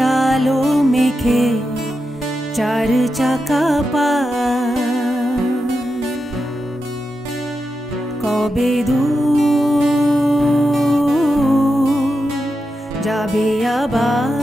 আলো মেখে চার চাকা পা। কবে দূর যাবে আবার?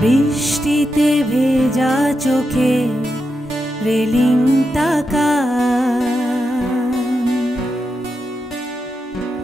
বৃষ্টিতে ভেজা চোখে রেলিং তাকা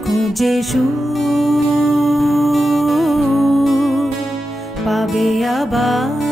খুঁজে সুর 吧。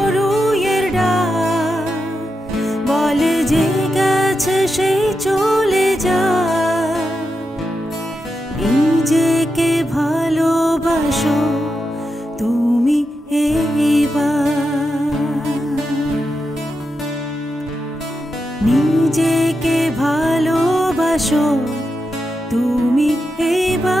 তুমি এইবার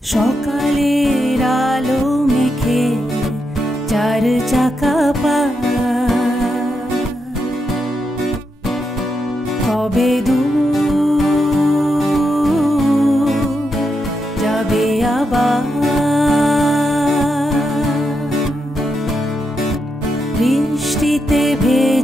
সকালের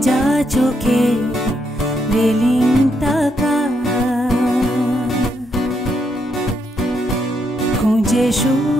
ভেজা চোখে রেলিং তাকা খুঁজে সুর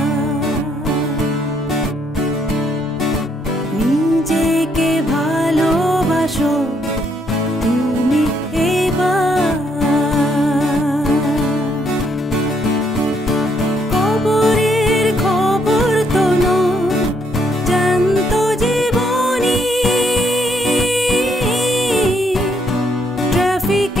Fiquei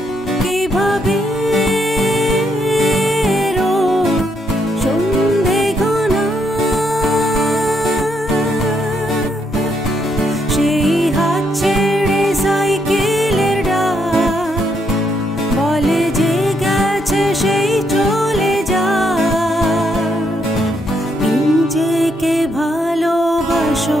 ভালোবাসো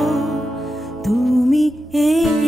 তুমি এইবার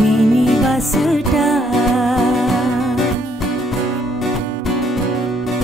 মিনি বাসটা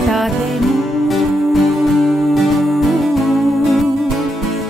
তাতে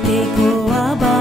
দেখো আবার।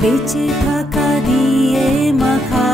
বেঁচে থাকা দিয়ে মাখা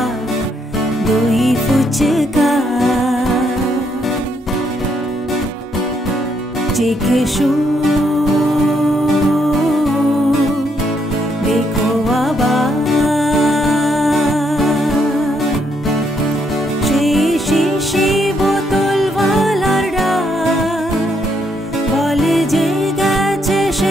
দই ফুচকা। চেখে সুর